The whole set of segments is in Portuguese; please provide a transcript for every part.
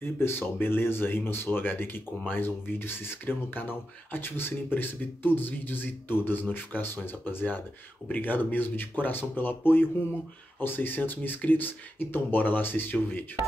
E aí pessoal, beleza? Rima sou HD aqui com mais um vídeo. Se inscreva no canal, ative o sininho para receber todos os vídeos e todas as notificações, rapaziada. Obrigado mesmo de coração pelo apoio e rumo aos 600 mil inscritos. Então bora lá assistir o vídeo.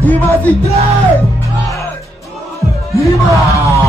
Rima de três! Rima!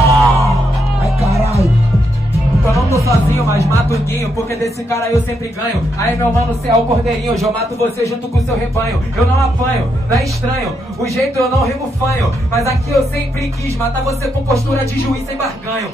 Caralho! Eu não tô sozinho, mas mato o guinho Porque desse cara eu sempre ganho. Aí meu mano, cê é o cordeirinho Hoje eu mato você junto com seu rebanho. Eu não apanho, não é estranho O jeito eu não rimo fanho. Mas aqui eu sempre quis matar você com postura de juiz sem barganho.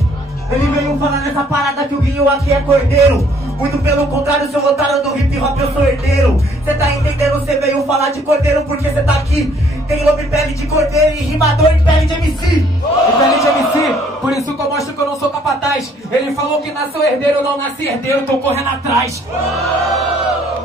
Ele veio falar nessa parada que o Guinho aqui é cordeiro. Muito pelo contrário, seu otário do hip hop eu sou herdeiro. Cê tá entendendo, cê veio falar de cordeiro porque cê tá aqui Tem lobo em pele de cordeiro e rimador em pele de MC E pele de MC, por isso que eu mostro que eu não sou capataz. Ele falou que nasceu herdeiro, eu não nasci herdeiro, tô correndo atrás.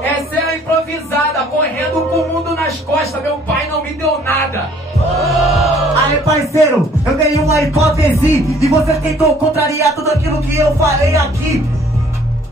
Essa é a improvisada, correndo com o mundo nas costas. Meu pai não me deu nada. Aí parceiro, eu dei uma hipótese E você tentou contrariar tudo aquilo que eu falei aqui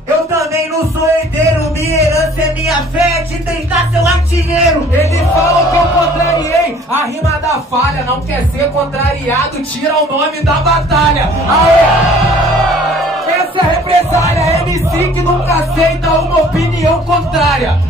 eu também não sou herdeiro, minha herança é minha fé de tentar ser um artilheiro. Ele falou que eu contrariei a rima da falha. Não quer ser contrariado, tira o nome da batalha. Aê! Essa é represália, MC que nunca aceita uma opinião contrária.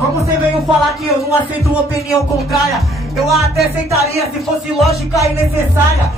Como você veio falar que eu não aceito uma opinião contrária, eu até aceitaria se fosse lógica e necessária.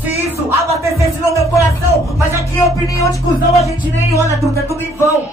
Se isso abatecesse no meu coração, mas aqui é opinião de cuzão, a gente nem olha, truta, é tudo em vão.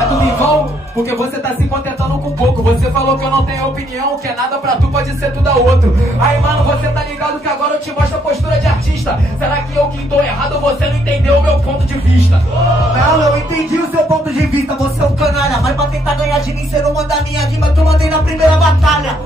É tudo em vão? Porque você tá se contentando com pouco. Você falou que eu não tenho opinião, que é nada pra tu, pode ser tudo a outro. Aí, mano, você tá ligado que agora eu te mostro a postura de artista. Será que eu que tô errado você não entendeu o meu ponto de vista? Não, eu entendi o seu ponto de vista, você é um canalha, mas pra tentar ganhar de mim, você não manda minha rima que eu mandei na primeira batalha.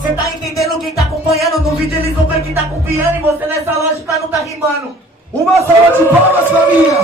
Cê tá entendendo quem tá acompanhando? No vídeo eles vão ver quem tá copiando e você nessa lógica não tá rimando. Uma salva de palmas, família!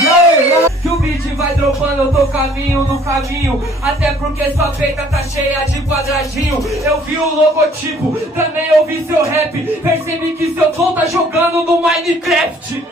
E aí, e aí? Que o beat vai dropando, eu tô caminho no caminho. Até porque sua peita tá cheia de quadradinho. Eu vi o logotipo, também ouvi seu rap. Percebi que seu flow tá jogando no Minecraft.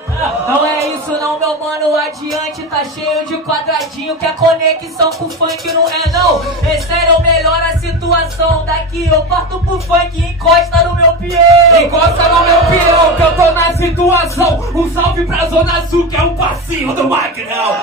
Não é isso não, meu mano, adiante tá cheio de quadradinho Que a conexão com o funk não é não Esse era o melhor a situação Daqui eu parto pro funk e encosta no meu peão Encosta no meu peão que eu tô na situação Um salve pra Zona Sul que é um passinho do Magrão.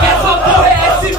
Que essa porra é SP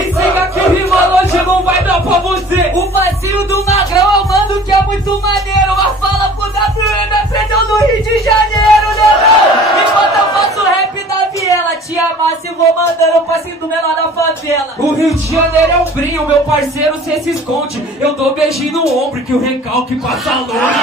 E siga que o rima hoje não vai dar pra você. O vazio do magrão eu mando que é muito maneiro. Mas fala pro WM, aprendeu no Rio de Janeiro, né? Enquanto eu faço rap da viela Te amasse e vou mandando passinho do menor da favela. O Rio de Janeiro é um brinho, meu parceiro cê se esconde. Eu dou beijinho no ombro que o recalque passa longe.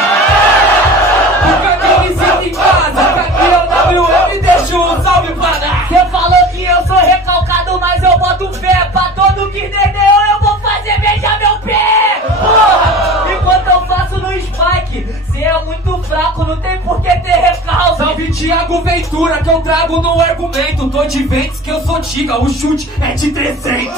Porque sinto em casa aqui é o WM deixa um salve pra dar Cê falou que eu sou recalcado, mas eu boto fé. Pra todo que entendeu eu vou fazer beijar meu pé. Porra, enquanto eu faço no spike Cê é muito fraco, não tem por que ter recalque. Salve Thiago Ventura que eu trago no argumento. Tô de ventes que eu sou tiga, o chute é de 300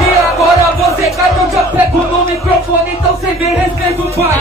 E agora você cai que eu já pego no microfone Então cê me respeita o pai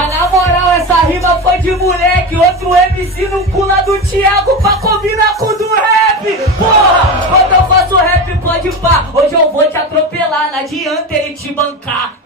de moleque Outro MC no pula do Thiago pra combinar com o do rap. Porra, quando eu faço rap pode pá. Hoje eu vou te atropelar, não adianta ele te bancar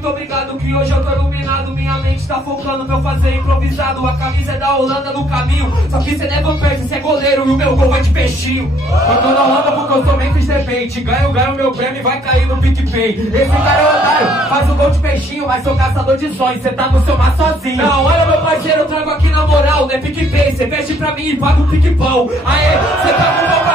muito obrigado que hoje eu tô iluminado Minha mente tá focando pra eu fazer improvisado. A camisa é da Holanda no caminho. Só que cê leva perto, cê é goleiro E o meu gol vai de peixinho. Eu tô na Holanda porque eu sou Memphis Depende Ganho, ganho meu prêmio e vai cair no PicPay. Esse cara é otário, faz o gol de peixinho Mas sou caçador de sonhos, cê tá no seu mar sozinho. Não, olha meu parceiro, eu trago aqui na moral Não é PicPay, cê veste pra mim e paga o pique-pão Aê, cê tá com mal com a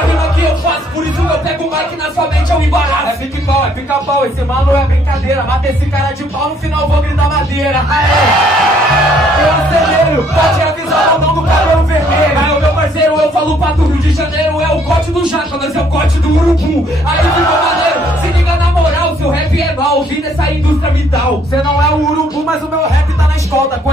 rima que eu faço Por isso eu pego o mic na sua mente, eu embaraço. É pique-pau, é pica-pau, esse mano é brincadeira. Mata esse cara de pau, no final vou gritar madeira. Aê, eu acelero, pode avisar o mão do cabelo vermelho. Aí, meu parceiro, eu falo pra tu, Rio de Janeiro é o corte do jaca, nós é o corte do urubu. Aí ficou maneiro, se liga na moral, seu rap é mal, ouvindo essa indústria vital. Cê não é o urubu, mas o meu rap tá na escolta. Com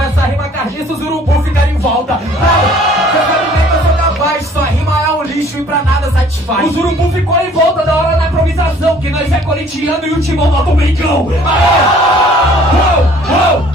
essa rima carniça, os urubu ficaram em volta. Não, bem que eu sou capaz, sua rima é um lixo e pra nada satisfaz. Os urubu ficou em volta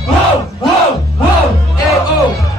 uou, uou, uou, ei, oh.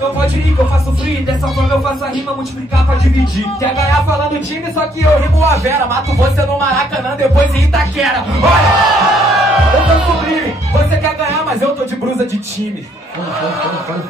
Não pode pode ir que eu faço free. Dessa forma eu faço a rima multiplicar pra dividir. Quer ganhar falando time, só que eu rimo a Vera. Mato você no Maracanã, depois em Itaquera. Olha! Eu tô sublime. Você quer ganhar, mas eu tô de brusa de time.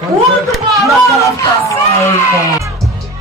Muito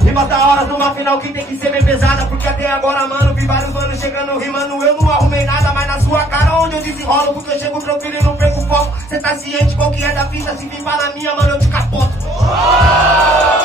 bom! Rima da hora numa final que tem que ser bem pesada Porque até agora, mano, vi vários manos chegando rimando Eu não arrumei nada, mas na sua cara onde eu desenrolo Porque eu chego tranquilo e não perco foco. Cê tá ciente qual que é da fita Se vir na minha, mano, eu te capoto.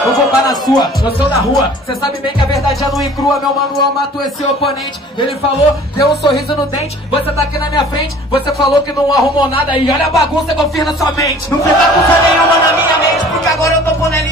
Eu vou para na sua, eu sou da rua. Cê sabe bem que a verdade é nua e crua Meu mano, eu mato esse oponente. Ele falou, deu um sorriso no dente Você tá aqui na minha frente. Você falou que não arrumou nada E olha a bagunça que eu fiz na sua mente. Não fez bagunça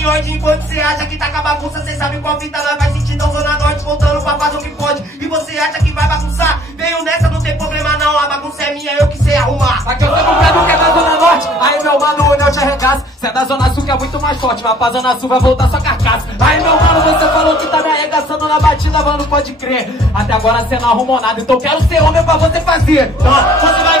tô ordem Enquanto cê acha que tá com a bagunça Cê sabe qual fita nós vai sentir. Então Zona Norte voltando pra fazer o que pode. E você acha que vai bagunçar? Venho nessa, não tem problema não. A bagunça é minha, eu que sei arrumar. Aqui eu sei comprado que é da Zona Norte. Aí meu mano, eu te arregaço Cê é da Zona Sul que é muito mais forte. Mas pra Zona Sul vai voltar sua carcaça. Aí meu mano, você falou que tá me arregaçando na batida Mano, pode crer. Até agora cê não arrumou nada Então quero ser homem pra você fazer. Ó, Você vai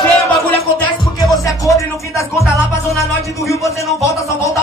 ver, o bagulho acontece porque você é podre. No fim das contas, lá pra zona norte do Rio Você não volta, só volta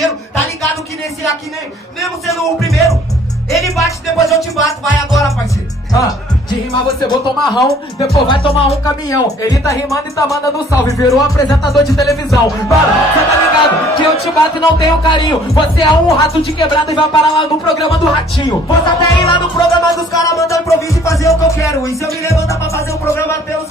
parceiro Tá ligado que nesse aqui, nem, mesmo sendo o primeiro Ele bate, depois eu te bato. Vai agora, parceiro Ah, de rimar você botou marrão, depois vai tomar um caminhão. Ele tá rimando e tá mandando salve, virou apresentador de televisão. Mano, cê tá ligado que eu te bato e não tenho carinho. Você é um rato de quebrada e vai parar lá no programa do Ratinho. Posso até ir lá no programa dos caras mandar improviso e fazer o que eu quero E se eu me levantar pra fazer um programa pelos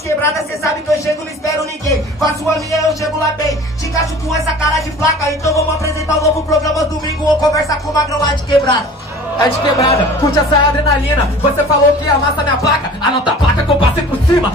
quebradas Cê sabe que eu chego, não espero ninguém Faço a minha, eu chego lá bem Te encaixo com essa cara de placa Então vamos apresentar um novo programa domingo Ou conversar com o magrão lá de quebrada É de quebrada, curte essa adrenalina. Você falou que ia amassar minha placa, anota a placa que eu passei por cima.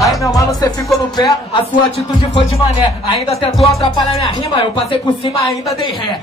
Aí meu mano, você ficou no pé, a sua atitude foi de mané. Ainda tentou atrapalhar minha rima, eu passei por cima, ainda dei ré.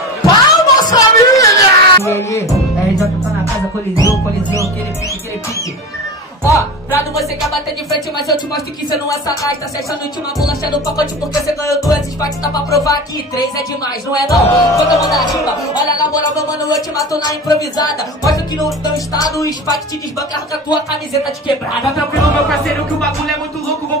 Palmas, família! E aí, RJ tá na casa, coliseu, coliseu, aquele pique, aquele pique. Ó, Prado, você quer bater de frente, mas eu te mostro que cê não é sagaz. Tá se achando última bolacha no pacote porque você ganhou duas spikes. Tá pra provar que três é demais, não é não? Quando eu mandar rima, olha na moral, meu mano, eu te mato na improvisada. Mostra que no teu estado o spike te desbanca, arranca tua camiseta de Tá quebrada. tranquilo, meu parceiro, que o bagulho é muito louco. Vou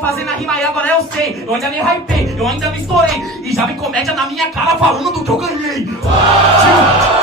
fazer na rima e agora eu sei. Eu ainda me hypei, eu ainda me estourei. E já vi comédia na minha cara falando do que eu ganhei. Tio,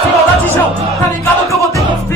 sem maldade, João, tá ligado que eu vou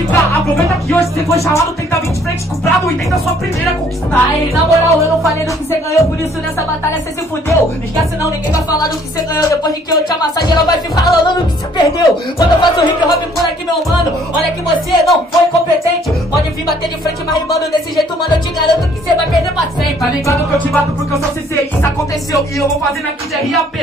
explicar. Aproveita que hoje você foi chamado, tenta vir de frente com o Prado e tenta sua primeira conquistar. Aí, na moral, eu não falei do que você ganhou, por isso nessa batalha você se fudeu. Esquece não, ninguém vai falar do que você ganhou. Depois de que eu te amassar, geral vai ficar falando do que você perdeu. Quando eu faço hip hop por aqui, meu mano, olha que você não foi competente. Pode vir bater de frente, mas rimando desse jeito, mano, eu te garanto que você vai perder pra sempre. Tá ligado que eu te bato porque eu sou CC, isso aconteceu e eu vou fazendo aqui de RAP.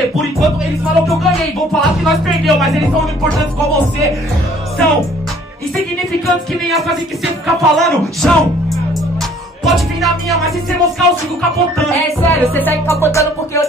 Por enquanto eles falam que eu ganhei, vão falar que nós perdeu, mas eles são importantes com você. São insignificantes que nem frase que você fica falando. João, pode vir na minha, mas se você moscar eu sigo capotando. É sério, você segue capotando porque eu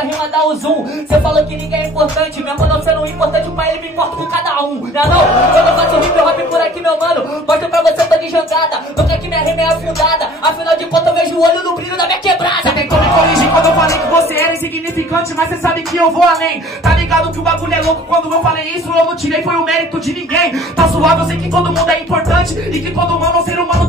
mano, eu te mostro a rima, dá o zoom. Você falou que ninguém é importante, mesmo não sendo importante pra ele, me importa com cada um. Não é não? Eu faço hip hop por aqui, meu mano, mostro pra você, eu tô de jangada. Nunca que minha rima é afundada, afinal de contas eu vejo o olho no brilho da minha quebrada. Você tentou me corrigir quando eu falei que você era insignificante, mas você sabe que eu vou além. Tá ligado que o bagulho é louco quando eu falei isso, eu não tirei, foi o mérito de ninguém. Tá suave, eu sei que todo mundo é importante e que todo humano é um ser humano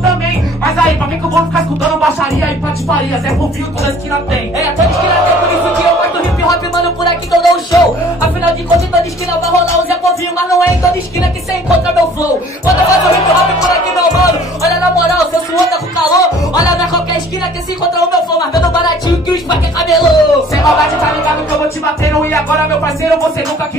também. Mas aí, pra que que eu vou ficar escutando baixaria e patifaria? Zé Fofinho toda esquina tem. É, toda esquina tem, por isso que eu hip hop, mano, por aqui que eu dou um show. Afinal de contas, em toda esquina vai rolar um Zé Povinho, mas não é em toda esquina que você encontra meu flow. Quando eu faço hip hop por aqui, meu mano, olha na moral, seu suor tá com calor. Olha na qualquer esquina que se encontra o meu flow, mas vendo baratinho que o Spike é cabelo. Sem maldade, tá ligado que eu vou te bater E agora, meu parceiro, você nunca que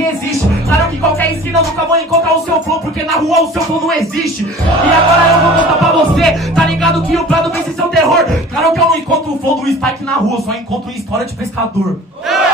existe Claro que qualquer esquina eu nunca vou encontrar o seu flow Porque na rua o seu flow não existe E agora eu vou contar pra você Tá ligado que o Prado vence seu terror Claro que eu não encontro o flow do Spike na rua Só encontro história de pescador Cê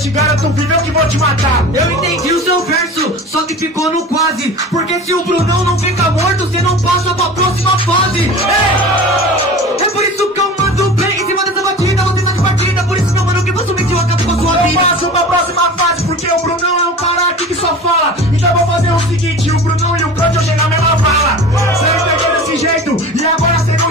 te garanto, vive eu que vou te matar. Eu entendi o seu verso, só que ficou no quase. Porque se o Brunão não fica morto, você não passa pra próxima fase. É, é por isso que eu mando bem em cima dessa batida, você tá de partida. Por isso, meu mano, que você mentiu, acaba com a sua Eu vida. passo pra próxima fase, porque o Brunão é um cara aqui que só fala. Então vou fazer o seguinte, o Brunão e o Cante hoje na mesma bala. Cê entendeu desse jeito, e agora cê não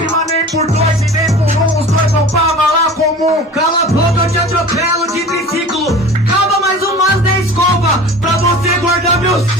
rima nem por dois e nem por um, os dois vão pra vala comum. Cala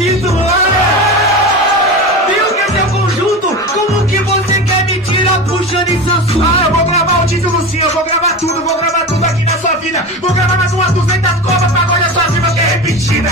guardar meus títulos. É! Viu que é o conjunto? Como que você quer me tirar puxando isso assunto? Ah, eu vou gravar o título sim, eu vou gravar tudo, vou gravar tudo aqui na sua vida. Vou gravar mais umas 200 cobras pra guardar sua rima que é repetida.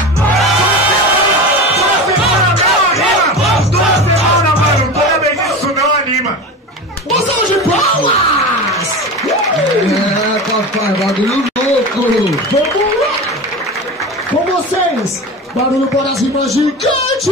Uma salva de palmas! É, papai, bagulho louco! Vamos lá! Com vocês, barulho para as rimas gigantes!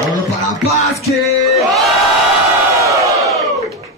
Barulho para a basque!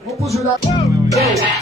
Vamos Juliano.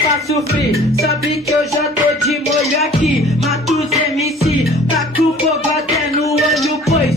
Faço free, sabe que eu já tô de molho aqui. Mato os MC, taco fogo até no olho, pois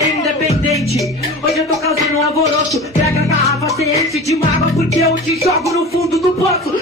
independente. Hoje eu tô causando um alvoroço. Pega a garrafa, cê enche de mágoa, porque eu te jogo no fundo do poço.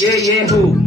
Yeah, yeah,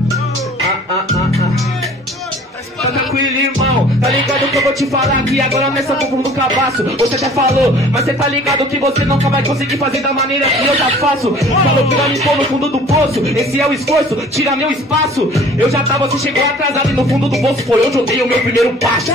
ah. Tá tranquilo, irmão. Tá ligado que eu vou te falar aqui agora nessa bumbum do cabaço. Você até falou, mas você tá ligado que você nunca vai conseguir fazer da maneira que eu já faço. Falou que me pôr no fundo do poço. Esse é o esforço, tira meu espaço. Eu já tava, você chegou atrasado e no fundo do poço foi onde eu dei o meu primeiro passo.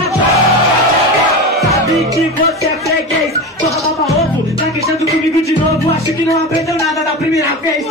Sabe que você é freguês, porra baba ovo. Tá queixando comigo de novo, acho que não aprendeu nada da primeira vez.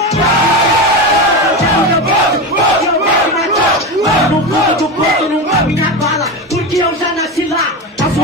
No fundo do poço não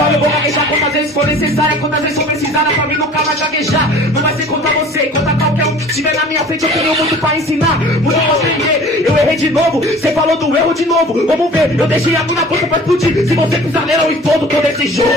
Suave, eu vou gaguejar quantas vezes for necessária, quantas vezes for precisada, pra mim nunca vai gaguejar. Não vai ser contra você, contra qualquer um que estiver na minha frente, eu tenho muito pra ensinar, muito pra aprender. Eu errei de novo, você falou do erro de novo. Vamos ver, eu deixei a na ponta pra explodir. Se você pisar nela, eu explodo todo esse jogo.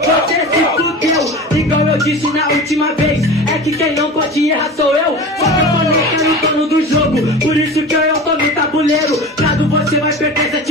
Você se fudeu, igual eu disse na última vez. É que quem não pode errar sou eu. Só que eu tô no dono do jogo. Por isso que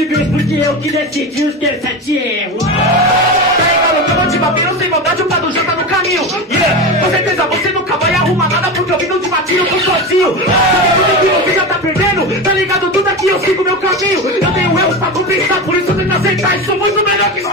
porque eu que decidi os teus sete erros. Tá? Que eu vou te bater sem vontade, o Cadu já tá no caminho. Yeah, com certeza você nunca vai arrumar nada, porque eu vim de batinho, eu tô sozinho. Porque tudo que você já tá perdendo, tá ligado? Tudo aqui eu sigo meu caminho. Eu tenho erros pra compensar, por isso eu tento aceitar. E sou muito melhor que esse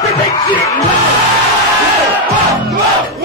Yay,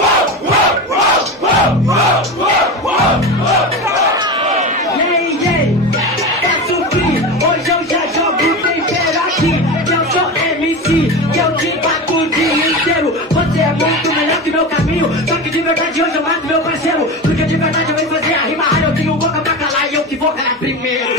inteiro Você é muito melhor que meu caminho. Só que de verdade hoje eu mato meu parceiro. Porque de verdade eu venho fazer a rima rara. Eu tenho boca pra calar e eu que vou calar primeiro.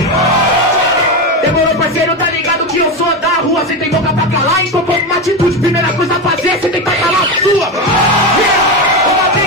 Demorou parceiro, tá ligado que eu sou da rua. Você tem boca pra calar, então toma uma atitude. Primeira coisa a fazer, você tem que calar a sua. Yeah!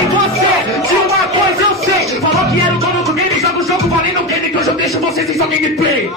Você, de uma coisa eu sei. Falou que era o dono do game, joga jogo valendo game Que hoje eu deixo vocês sem só gameplay